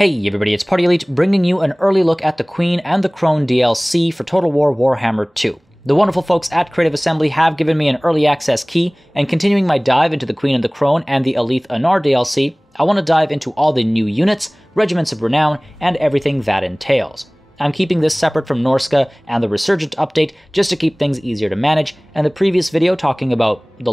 Hey everybody, it's Party Elite bringing you an early look at the Queen and the Crone DLC for Total War Warhammer 2. The wonderful folks at Creative Assembly have given me an early access key, and continuing my dive into the Queen and the Crone and the Alith Anar DLC, I want to dive into all the new units, regiments of renown, and everything that entails. I'm keeping this separate from Norsca and the Resurgent update just to keep things easier to manage, and the previous video talking about the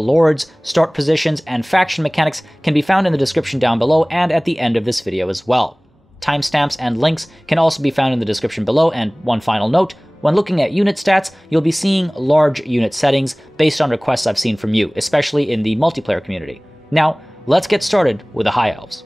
Lords, start positions, and faction mechanics can be found in the description down below and at the end of this video as well. Timestamps and links can also be found in the description below, and one final note, when looking at unit stats, you'll be seeing large unit settings based on requests I've seen from you, especially in the multiplayer community. Now, let's get started with the High Elves.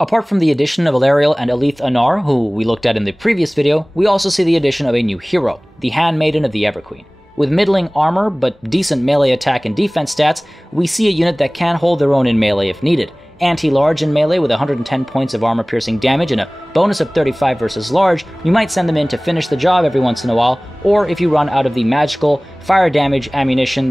Apart from the addition of Alarielle and Alith Anar, who we looked at in the previous video, we also see the addition of a new hero, the Handmaiden of the Everqueen. With middling armor but decent melee attack and defense stats, we see a unit that can hold their own in melee if needed, anti-large in melee with 110 points of armor-piercing damage and a bonus of 35 versus large, you might send them in to finish the job every once in a while, or if you run out of the magical fire damage ammunition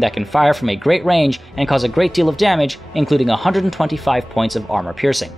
that can fire from a great range and cause a great deal of damage, including 125 points of armor piercing.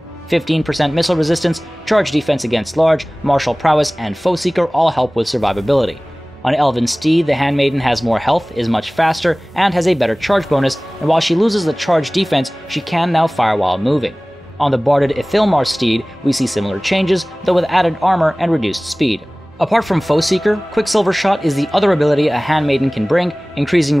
15% missile resistance, charge defense against large, martial prowess, and foe seeker all help with survivability. On Elven Steed, the Handmaiden has more health, is much faster, and has a better charge bonus, and while she loses the charge defense, she can now fire while moving. On the Barded Ithilmar Steed, we see similar changes, though with added armor and reduced speed. Apart from Foe Seeker, Quicksilver Shot is the other ability a Handmaiden can bring, increasing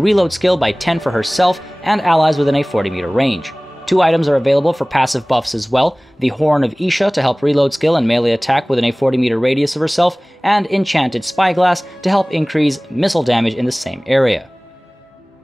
reload skill by 10 for herself and allies within a 40 meter range. Two items are available for passive buffs as well the Horn of Isha to help reload skill and melee attack within a 40 meter radius of herself, and Enchanted Spyglass to help increase missile damage in the same area.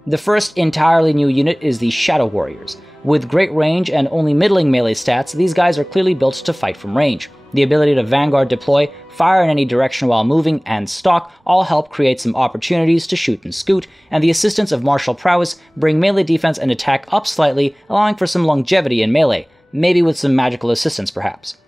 The first entirely new unit is the Shadow Warriors. With great range and only middling melee stats, these guys are clearly built to fight from range. The ability to Vanguard deploy, fire in any direction while moving, and stalk all help create some opportunities to shoot and scoot, and the assistance of martial prowess bring melee defense and attack up slightly, allowing for some longevity in melee, maybe with some magical assistance perhaps.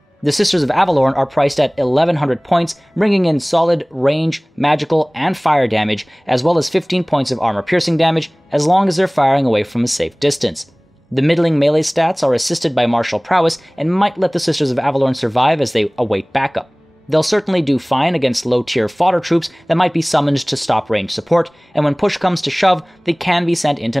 The Sisters of Avelorn are priced at 1100 points, bringing in solid range, magical, and fire damage, as well as 15 points of armor piercing damage, as long as they're firing away from a safe distance. The middling melee stats are assisted by martial prowess and might let the Sisters of Avelorn survive as they await backup. They'll certainly do fine against low tier fodder troops that might be summoned to stop range support, and when push comes to shove, they can be sent into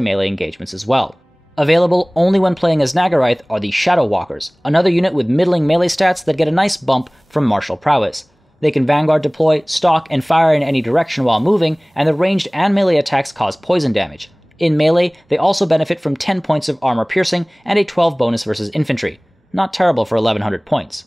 melee engagements as well. Available only when playing as Nagarythe are the Shadow Walkers, another unit with middling melee stats that get a nice bump from martial prowess. They can Vanguard deploy, stalk, and fire in any direction while moving, and the ranged and melee attacks cause poison damage. In melee, they also benefit from 10 points of armor piercing and a 12 bonus versus infantry. Not terrible for 1100 points.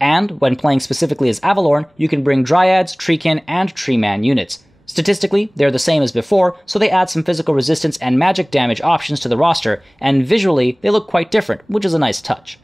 And, when playing specifically as Avelorn, you can bring Dryads, Treekin, and Treeman units. Statistically, they're the same as before, so they add some physical resistance and magic damage options to the roster, and visually, they look quite different, which is a nice touch.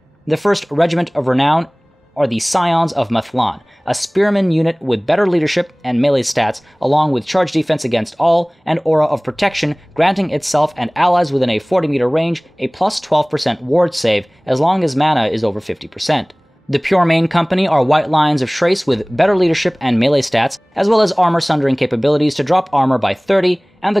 The first Regiment of Renown are the Scions of Mathlann, a spearman unit with better leadership and melee stats, along with charge defense against all and aura of protection, granting itself and allies within a 40 meter range a plus 12% ward save as long as mana is over 50%. The Pure Main Company are white lions of Chrace with better leadership and melee stats, as well as armor sundering capabilities to drop armor by 30, and the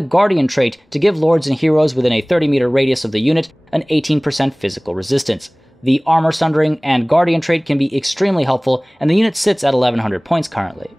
Guardian trait to give lords and heroes within a 30 meter radius of the unit an 18% physical resistance. The Armor Sundering and Guardian trait can be extremely helpful, and the unit sits at 1100 points currently.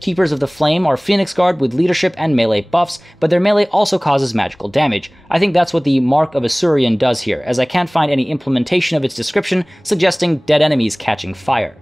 Keepers of the Flame are Phoenix Guard with leadership and melee buffs, but their melee also causes magical damage. I think that's what the Mark of Asuryan does here, as I can't find any implementation of its description suggesting dead enemies catching fire.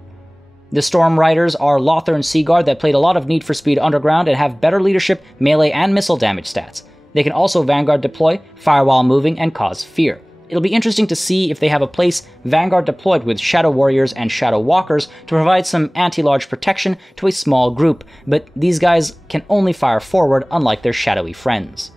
The Storm Riders are Lothern Sea Guard that played a lot of Need for Speed Underground and have better leadership, melee, and missile damage stats. They can also Vanguard deploy, fire while moving, and cause fear. It'll be interesting to see if they have a place Vanguard deployed with Shadow Warriors and Shadow Walkers to provide some anti-large protection to a small group, but these guys can only fire forward unlike their shadowy friends.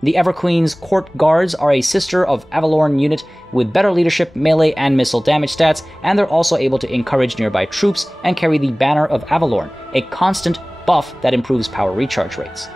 The Everqueen's Court Guards are a Sister of Avelorn unit with better leadership, melee, and missile damage stats, and they're also able to encourage nearby troops and carry the Banner of Avelorn, a constant buff that improves power recharge rates.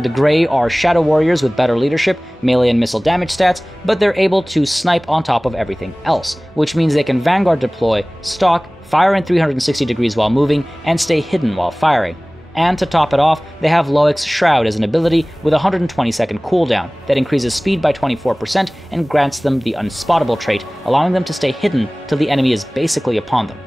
The Grey are Shadow Warriors with better leadership, melee and missile damage stats, but they're able to snipe on top of everything else, which means they can Vanguard deploy, stalk, fire in 360 degrees while moving, and stay hidden while firing. And to top it off, they have Loec's Shroud as an ability with a 120 second cooldown that increases speed by 24% and grants them the Unspottable trait, allowing them to stay hidden till the enemy is basically upon them.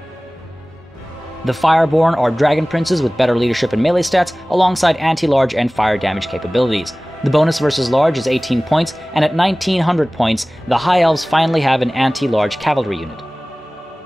The Fireborn are Dragon Princes with better leadership and melee stats, alongside anti-large and fire damage capabilities. The bonus versus large is 18 points, and at 1900 points, the High Elves finally have an anti-large cavalry unit.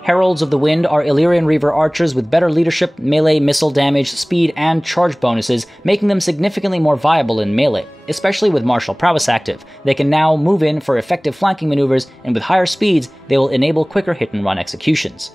Heralds of the Wind are Ellyrian Reaver archers with better leadership, melee, missile damage, speed, and charge bonuses, making them significantly more viable in melee, especially with martial prowess active. They can now move in for effective flanking maneuvers, and with higher speeds, they will enable quicker hit and run executions.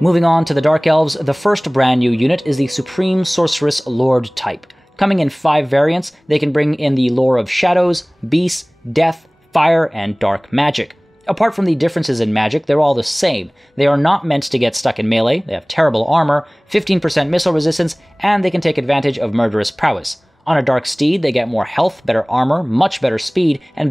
Moving on to the Dark Elves, the first brand new unit is the Supreme Sorceress Lord type. Coming in five variants, they can bring in the lore of shadows, beasts, death, fire, and dark magic. Apart from the differences in magic, they're all the same. They are not meant to get stuck in melee, they have terrible armor, 15% missile resistance, and they can take advantage of murderous prowess. On a Dark Steed, they get more health, better armor, much better speed, and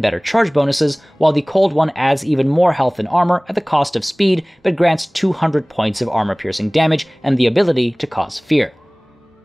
better charge bonuses, while the Cold one adds even more health and armor at the cost of speed, but grants 200 points of armor piercing damage and the ability to cause fear.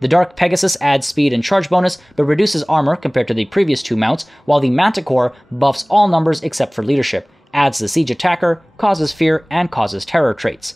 The Dark Pegasus adds speed and charge bonus, but reduces armor compared to the previous two mounts, while the Manticore buffs all numbers except for leadership, adds the Siege Attacker, causes fear, and causes terror traits.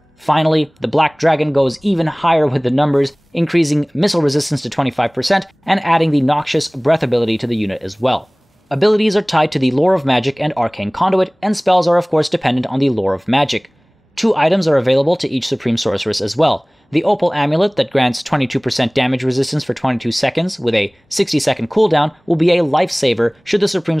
Finally, the Black Dragon goes even higher with the numbers, increasing missile resistance to 25% and adding the Noxious Breath ability to the unit as well. Abilities are tied to the Lore of Magic and Arcane Conduit, and spells are of course dependent on the Lore of Magic. Two items are available to each Supreme Sorceress as well. The Opal Amulet that grants 22% damage resistance for 22 seconds with a 60 second cooldown will be a lifesaver should the Supreme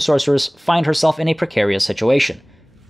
Sorceress find herself in a precarious situation.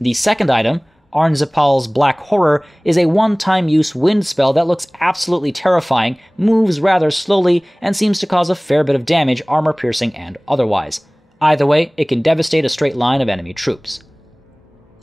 The second item, Arnzipal's Black Horror is a one time use wind spell that looks absolutely terrifying, moves rather slowly, and seems to cause a fair bit of damage, armor piercing and otherwise. Either way, it can devastate a straight line of enemy troops.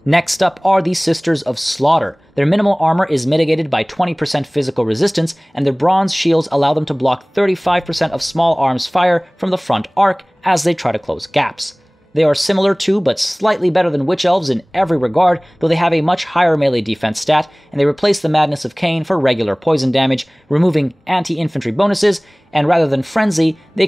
Next up are the Sisters of Slaughter. Their minimal armor is mitigated by 20% physical resistance, and their bronze shields allow them to block 35% of small arms fire from the front arc as they try to close gaps. They are similar to, but slightly better than Witch Elves in every regard, though they have a much higher melee defense stat, and they replace the Madness of Khaine for regular poison damage, removing anti infantry bonuses, and rather than Frenzy, they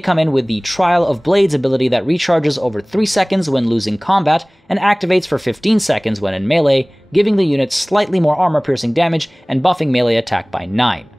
come in with the Trial of Blades ability that recharges over 3 seconds when losing combat, and activates for 15 seconds when in melee, giving the unit slightly more armor piercing damage and buffing melee attack by 9.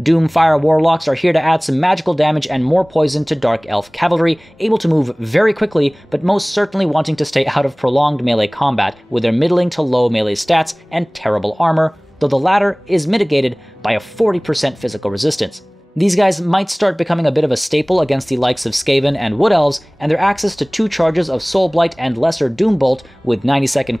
Doomfire Warlocks are here to add some magical damage and more poison to Dark Elf Cavalry, able to move very quickly, but most certainly wanting to stay out of prolonged melee combat with their middling to low melee stats and terrible armor, though the latter is mitigated by a 40% physical resistance. These guys might start becoming a bit of a staple against the likes of Skaven and Wood Elves, and their access to two charges of Soul Blight and Lesser Doombolt with 90 second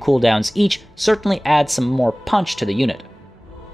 cooldowns each certainly adds some more punch to the unit.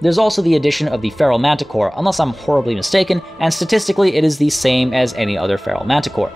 There's also the addition of the Feral Manticore, unless I'm horribly mistaken, and statistically it is the same as any other Feral Manticore.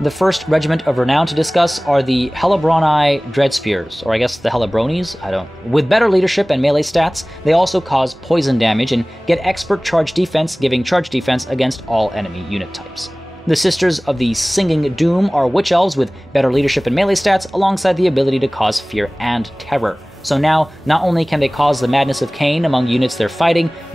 The first regiment of renown to discuss are the Helebroni Dreadspears, or I guess the Helebronis, I don't. With better leadership and melee stats, they also cause poison damage and get expert charge defense, giving charge defense against all enemy unit types. The Sisters of the Singing Doom are witch elves with better leadership and melee stats, alongside the ability to cause fear and terror. So now, not only can they cause the madness of Khaine among units they're fighting, but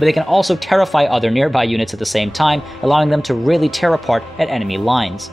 they can also terrify other nearby units at the same time, allowing them to really tear apart at enemy lines.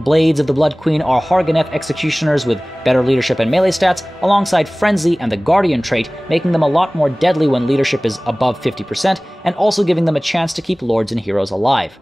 Blades of the Blood Queen are Har Ganeth executioners with better leadership and melee stats, alongside Frenzy and the Guardian trait, making them a lot more deadly when leadership is above 50%, and also giving them a chance to keep lords and heroes alive.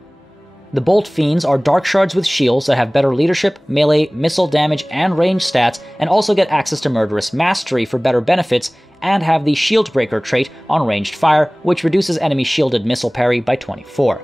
The Bolt Fiends are Dark Shards with shields that have better leadership, melee, missile damage, and range stats, and also get access to Murderous Mastery for better benefits, and have the Shield Breaker trait on ranged fire, which reduces enemy shielded missile parry by 24.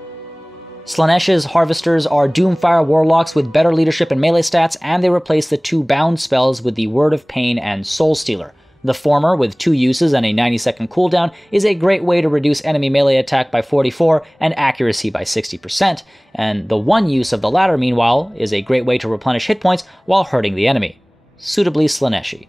Slaanesh's Harvesters are Doomfire Warlocks with better leadership and melee stats, and they replace the two bound spells with the Word of Pain and Soul Stealer. The former, with two uses and a 90 second cooldown, is a great way to reduce enemy melee attack by 44 and accuracy by 60%, and the one use of the latter, meanwhile, is a great way to replenish hit points while hurting the enemy. Suitably Slaaneshi.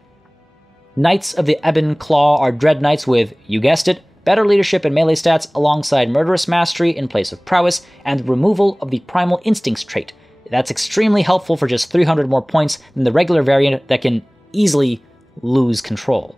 Knights of the Ebon Claw are Dread Knights with, you guessed it, better leadership and melee stats alongside Murderous Mastery in place of Prowess, and removal of the Primal Instincts trait. That's extremely helpful for just 300 more points than the regular variant that can easily lose control.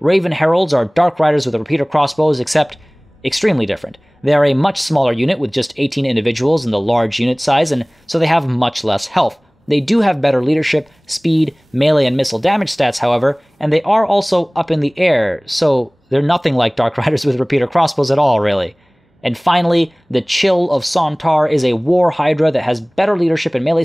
Raven Heralds are Dark Riders with repeater crossbows, except extremely different. They are a much smaller unit with just 18 individuals in the large unit size, and so they have much less health. They do have better leadership, speed, melee, and missile damage stats, however, and they are also up in the air, so they're nothing like Dark Riders with repeater crossbows at all, really. And finally, the Chill of Sontar is a War Hydra that has better leadership and melee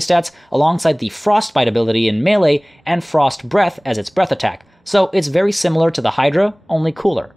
stats, alongside the Frostbite ability in melee and Frost Breath as its breath attack. So it's very similar to the Hydra, only cooler.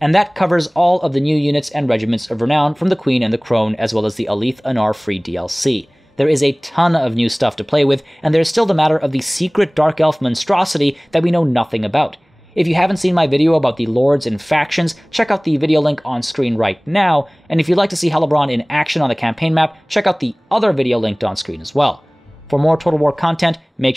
And that covers all of the new units and regiments of renown from the Queen and the Crone, as well as the Alith Anar free DLC. There is a ton of new stuff to play with, and there's still the matter of the secret Dark Elf monstrosity that we know nothing about. If you haven't seen my video about the lords and factions, check out the video link on screen right now, and if you'd like to see Hellebron in action on the campaign map, check out the other video linked on screen as well. For more Total War content, make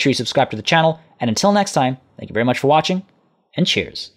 sure you subscribe to the channel, and until next time, thank you very much for watching, and cheers.